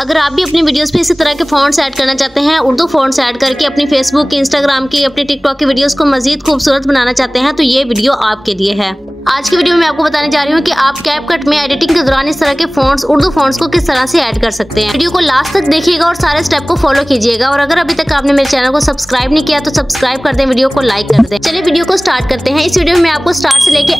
अगर आप भी अपनी वीडियोस पे इसी तरह के फॉन्ट्स ऐड करना चाहते हैं, उर्दू फॉन्ट्स ऐड करके अपनी फेसबुक इंस्टाग्राम की, अपनी टिकटॉक की वीडियोस को मजीद खूबसूरत बनाना चाहते हैं तो ये वीडियो आपके लिए है। आज की वीडियो में आपको बताने जा रही हूँ कि आप कैपकट में एडिटिंग के दौरान इस तरह के फॉन्ट्स उर्दू फॉन्ट्स को किस तरह से ऐड कर सकते हैं। वीडियो को लास्ट तक देखिएगा और सारे स्टेप को फॉलो कीजिएगा। और अगर अभी तक आपने मेरे चैनल को सब्सक्राइब नहीं किया तो सब्सक्राइब कर दें, वीडियो को लाइक कर दें। चलिए वीडियो को स्टार्ट करते हैं। इस वीडियो में आपको स्टार्ट से लेके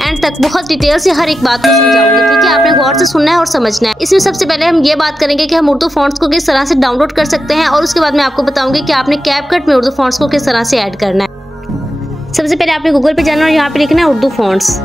एंड तक बहुत डिटेल से हर एक बात को समझाऊँगी। ठीक है, आपने गौर से सुनना है और समझना है। इसमें सबसे पहले हम ये बात करेंगे की हम उर्दू फॉन्ट्स को किस तरह से डाउनलोड कर सकते हैं और उसके बाद मैं आपको बताऊँगी की आपने कैपकट में उर्दू फॉन्ट्स को किस तरह से ऐड करना है। सबसे पहले आपने गूगल पे जाना और यहाँ पे लिखना है उर्दू फॉन्ट्स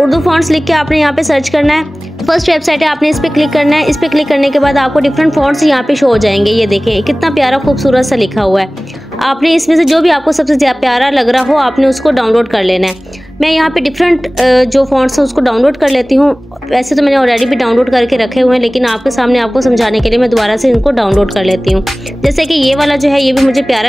उर्दू फॉन्ट्स लिख के आपने यहाँ पे सर्च करना है। फ़र्स्ट वेबसाइट है, आपने इस पर क्लिक करना है। इस पर क्लिक करने के बाद आपको डिफरेंट फॉन्ट्स यहाँ पे शो हो जाएँगे। ये देखें कितना प्यारा खूबसूरत सा लिखा हुआ है। आपने इसमें से जो भी आपको सबसे प्यारा लग रहा हो, आपने उसको डाउनलोड कर लेना है। मैं यहाँ पे डिफरेंट जो फॉन्ट्स हैं उसको डाउनलोड कर लेती हूँ। वैसे तो मैंने ऑलरेडी भी डाउनलोड करके रखे हुए हैं, लेकिन आपके सामने आपको समझाने के लिए मैं दोबारा से इनको डाउनलोड कर लेती हूँ। जैसे कि ये वाला जो है, ये भी मुझे प्यारा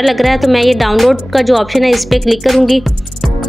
लग रहा है तो मैं ये डाउनलोड का जो ऑप्शन है, इस पर क्लिक करूँगी।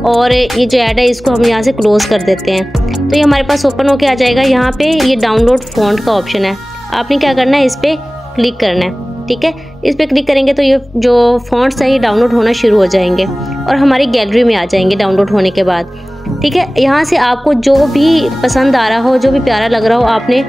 और ये जो ऐड है, इसको हम यहाँ से क्लोज़ कर देते हैं। तो ये हमारे पास ओपन होके आ जाएगा। यहाँ पे ये डाउनलोड फॉन्ट का ऑप्शन है। आपने क्या करना है? इस पर क्लिक करना है। ठीक है? इस पर क्लिक करेंगे तो ये जो फॉन्ट्स हैं, ये डाउनलोड होना शुरू हो जाएँगे और हमारी गैलरी में आ जाएँगे डाउनलोड होने के बाद। ठीक है? यहाँ से आपको जो भी पसंद आ रहा हो, जो भी प्यारा लग रहा हो, आपने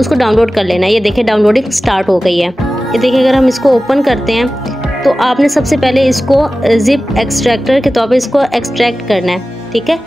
उसको डाउनलोड कर लेना है। ये देखिए डाउनलोडिंग स्टार्ट हो गई है। ये देखिए, अगर हम इसको ओपन करते हैं तो आपने सबसे पहले इसको जिप एक्सट्रैक्टर के तौर पर इसको एक्सट्रैक्ट करना है, ठीक है?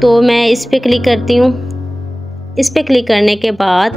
तो मैं इस पर क्लिक करती हूँ। इस पर क्लिक करने के बाद,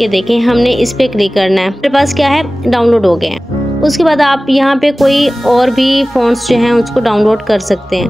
ये देखें, हमने इस पर क्लिक करना है। मेरे पास क्या है? डाउनलोड हो गए हैं। उसके बाद आप यहाँ पे कोई और भी फ़ोन्स जो हैं, उसको डाउनलोड कर सकते हैं।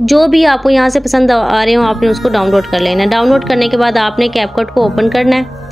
जो भी आपको यहाँ से पसंद आ रहे हो, आपने उसको डाउनलोड कर लेना है। डाउनलोड करने के बाद आपने कैपकट को ओपन करना है।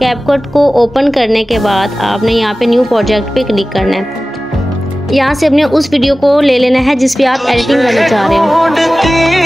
कैपकट को ओपन करने के बाद आपने यहाँ पे न्यू प्रोजेक्ट पे क्लिक करना है। यहाँ से अपने उस वीडियो को ले लेना है जिस पे आप एडिटिंग करना चाह रहे हो।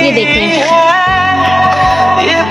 ये देखें।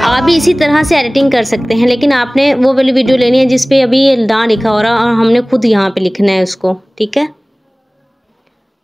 आप भी इसी तरह से एडिटिंग कर सकते हैं, लेकिन आपने वो वाली वीडियो लेनी है जिसपे अभी ना लिखा हो रहा और हमने खुद यहाँ पे लिखना है उसको, ठीक है?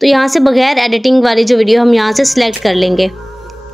तो यहाँ से बगैर एडिटिंग वाली जो वीडियो हम यहाँ से सिलेक्ट कर लेंगे।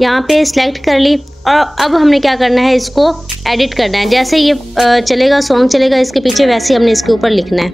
यहाँ पे सिलेक्ट कर ली। और अब हमने क्या करना है इसको एडिट करना है। जैसे ये चलेगा सॉन्ग चलेगा इसके पीछे वैसे हमने इसके ऊपर लिखना है।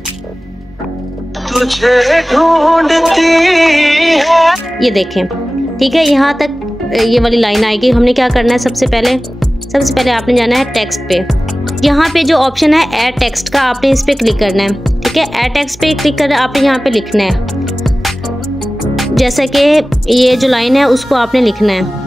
तुझे ढूंढती है। ये देखें ठीक है यहाँ तक ये वाली लाइन आएगी। हमने क्या करना है सबसे पहले सबसे पहले आपने जाना है टेक्स्ट पे। यहाँ पे जो ऑप्शन है एड टेक्स्ट का आपने इस पर क्लिक करना है ठीक है? एड टेक्स्ट पे क्लिक करना आपने यहाँ पे लिखना है। जैसा कि ये जो लाइन है उसको आपने लिखना है।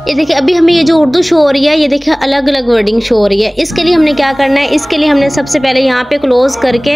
ये देखिए, अभी हमें ये जो उर्दू शो हो रही है, ये देखिए अलग अलग वर्डिंग शो हो रही है। इसके लिए हमने क्या करना है? इसके लिए हमने सबसे पहले यहाँ पे क्लोज करके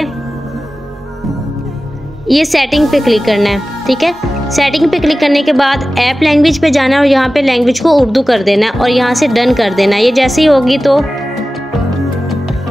ये सेटिंग पे क्लिक करना है, ठीक है? सेटिंग पे क्लिक करने के बाद ऐप लैंग्वेज पे जाना है और यहाँ पे लैंग्वेज को उर्दू कर देना है और यहाँ से डन कर देना है। ये जैसे ही होगी तो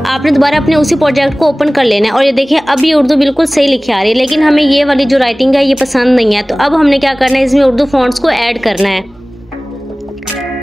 आपने दोबारा अपने उसी प्रोजेक्ट को ओपन कर लेना है। और ये देखिए, अब ये उर्दू बिल्कुल सही लिखी आ रही है, लेकिन हमें ये वाली जो राइटिंग है, ये पसंद नहीं है। तो अब हमने क्या करना है? इसमें उर्दू फॉन्ट्स को ऐड करना है।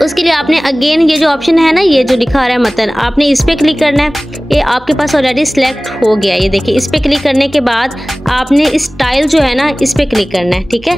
उसके लिए आपने अगेन ये जो ऑप्शन है ना, ये जो लिखा रहा है मतन आपने इस पर क्लिक करना है। ये आपके पास ऑलरेडी सिलेक्ट हो गया ये देखिए, इस पर क्लिक करने के बाद आपने स्टाइल जो है ना, इस पर क्लिक करना है, ठीक है?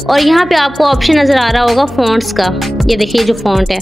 और यहाँ पे आपको ऑप्शन नज़र आ रहा होगा फॉन्ट्स का। ये देखिए जो फॉन्ट है,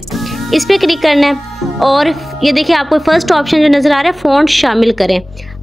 इस पर क्लिक करना है। और ये देखिए, आपको फ़र्स्ट ऑप्शन जो नज़र आ रहा है फॉन्ट शामिल करें।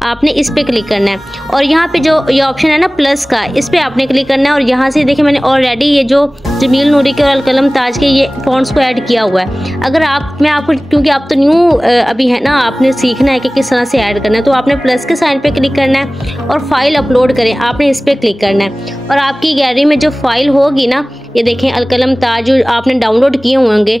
आपने इस पर क्लिक करना है। और यहाँ पे जो ये ऑप्शन है ना, प्लस का, इस पर आपने क्लिक करना है और यहाँ से देखिए मैंने ऑलरेडी ये जो जमील नूरी के और अलकलम ताज के ये फॉन्ट्स को ऐड किया हुआ है। अगर आप, मैं आपको, क्योंकि आप तो न्यू अभी है ना, आपने सीखना है कि किस तरह से ऐड करना है तो आपने प्लस के साइन पर क्लिक करना है और फ़ाइल अपलोड करें। आपने इस पर क्लिक करना है। और आपकी गैलरी में जो फ़ाइल होगी ना, ये देखें, अलकलम ताज आपने डाउनलोड किए होंगे,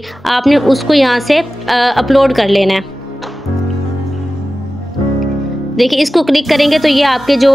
आपने उसको यहाँ से अपलोड कर लेना है। देखिए, इसको क्लिक करेंगे तो ये आपके जो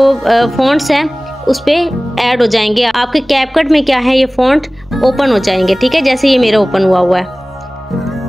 फ़ॉन्ट्स हैं, उस पर ऐड हो जाएँगे। आपके कैपकट में क्या है, ये फ़ॉन्ट ओपन हो जाएँगे, ठीक है? जैसे ये मेरा ओपन हुआ हुआ है।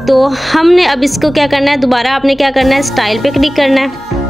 तो हमने अब इसको क्या करना है? दोबारा आपने क्या करना है? स्टाइल पे क्लिक करना है।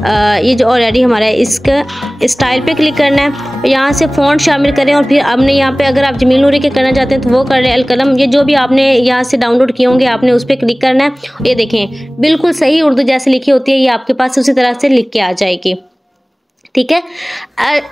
ये जो ऑलरेडी हमारा है, इसका स्टाइल पे क्लिक करना है। यहाँ से फ़ॉन्ट शामिल करें और फिर आपने यहाँ पे अगर आप जमील नूरी के करना चाहते हैं तो वो कर लें अलकलम ये जो भी आपने यहाँ से डाउनलोड किए होंगे, आपने उस पर क्लिक करना है। ये देखें, बिल्कुल सही उर्दू जैसे लिखी होती है, ये आपके पास उसी तरह से लिख के आ जाएगी। ठीक है?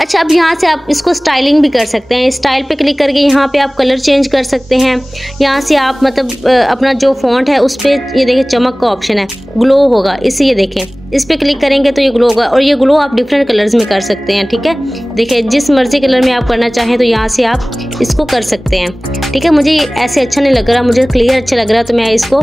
अच्छा अब यहाँ से आप इसको स्टाइलिंग भी कर सकते हैं। स्टाइल पे क्लिक करके यहाँ पे आप कलर चेंज कर सकते हैं। यहाँ से आप मतलब अपना जो फॉन्ट है उस पर ये देखें चमक का ऑप्शन है। ग्लो होगा। इसे ये देखें। इस पर क्लिक करेंगे तो ये ग्लो होगा और ये ग्लो आप डिफरेंट कलर्स में कर सकते हैं, ठीक है? देखिए, जिस मर्ज़ी कलर में आप करना चाहें तो यहाँ से आप इसको कर सकते हैं। ठीक है? मुझे ऐसे अच्छा नहीं लग रहा। मुझे क्लियर अच्छा लग रहा तो मैं इसको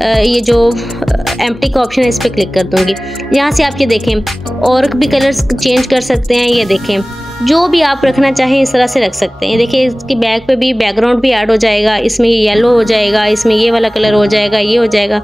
ये जो एम्प्टी का ऑप्शन है, इस पर क्लिक कर दूँगी। यहाँ से आप ये देखें, और भी कलर्स चेंज कर सकते हैं, ये देखें। जो भी आप रखना चाहें, इस तरह से रख सकते हैं। देखिए, इसकी बैग पे भी बैकग्राउंड भी ऐड हो जाएगा, इसमें ये येलो हो जाएगा, इसमें ये वाला कलर हो जाएगा, ये हो जाएगा।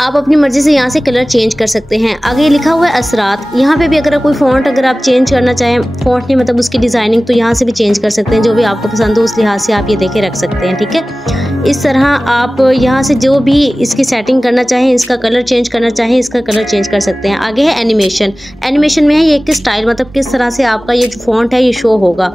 आप अपनी मर्ज़ी से यहाँ से कलर चेंज कर सकते हैं। आगे लिखा हुआ है असरात। यहाँ पे भी अगर कोई फ़ॉन्ट अगर आप चेंज करना चाहें फ़ॉन्ट नहीं मतलब उसकी डिज़ाइनिंग तो यहाँ से भी चेंज कर सकते हैं, जो भी आपको पसंद हो, उस लिहाज से आप ये देखे रख सकते हैं, ठीक है? इस तरह आप यहाँ से जो भी इसकी सेटिंग करना चाहें, इसका कलर चेंज करना चाहें, इसका कलर चेंज कर सकते हैं। आगे है एनिमेशन एनिमेशन में है ये किस स्टाइल मतलब किस तरह से आपका ये जो फॉन्ट है, ये शो होगा।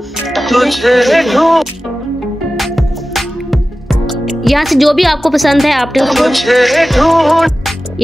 यहाँ से जो भी आपको पसंद है आपने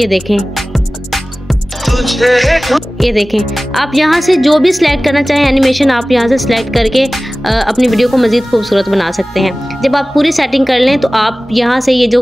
ये देखें। ये देखें। आप यहाँ से जो भी सिलेक्ट करना चाहें एनिमेशन आप यहाँ से सिलेक्ट करके अपनी वीडियो को मज़ीद खूबसूरत बना सकते हैं। जब आप पूरी सेटिंग कर लें तो आप यहाँ से ये जो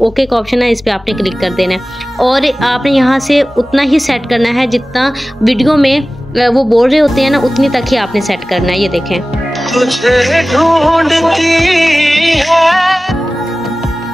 ओके का ऑप्शन है इस पर आपने क्लिक कर देना है। और आपने यहाँ से उतना ही सेट करना है जितना वीडियो में वो बोल रहे होते हैं ना उतनी तक ही आपने सेट करना है। ये देखें।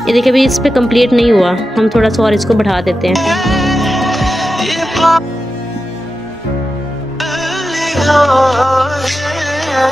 ये देखिए अभी इस पर कंप्लीट नहीं हुआ। हम थोड़ा सा और इसको बढ़ा देते हैं।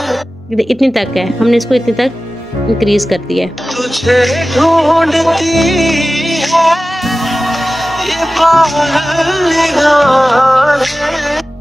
दे- इतनी तक है। हमने इसको इतनी तक इंक्रीज कर दिया है।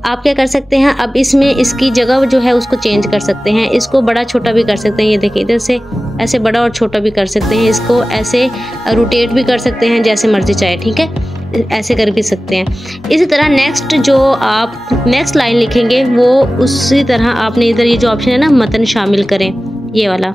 आप क्या कर सकते हैं? अब इसमें इसकी जगह जो है उसको चेंज कर सकते हैं। इसको बड़ा छोटा भी कर सकते हैं। ये देखिए इधर से ऐसे बड़ा और छोटा भी कर सकते हैं। इसको ऐसे रोटेट भी कर सकते हैं जैसे मर्ज़ी चाहे ठीक है? ऐसे कर भी सकते हैं। इसी तरह नेक्स्ट जो आप नेक्स्ट लाइन लिखेंगे, वो उसी तरह आपने इधर ये जो ऑप्शन है ना मतन शामिल करें, ये वाला।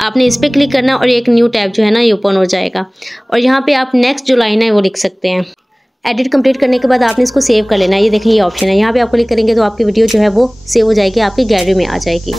आपने इस पर क्लिक करना और एक न्यू टैब जो है ना, ये ओपन हो जाएगा। और यहाँ पे आप नेक्स्ट जो लाइन है, वो लिख सकते हैं। एडिट कंप्लीट करने के बाद आपने इसको सेव कर लेना है। ये देखें, ये ऑप्शन है। यहाँ पे आपको क्लिक करेंगे तो आपकी वीडियो जो है, वो सेव हो जाएगी, आपकी गैलरी में आ जाएगी।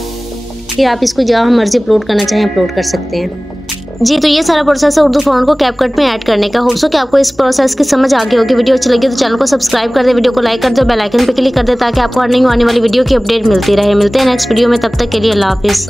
फिर आप इसको जहाँ मर्ज़ी अपलोड करना चाहें अपलोड कर सकते हैं। जी तो ये सारा प्रोसेस है उर्दू फ़ॉन्ट को कैपकट में ऐड करने का। होप्सो कि आपको इस प्रोसेस की समझ आ गई होगी। वीडियो अच्छी लगी तो चैनल को सब्सक्राइब कर दे वीडियो को लाइक कर दे बेलाइकन पर क्लिक कर दे ताकि आपको हर नई आने वाली वीडियो की अपडेट मिलती रहे। मिलते हैं नेक्स्ट वीडियो में, तब तक के लिए अल्लाह हाफिज़।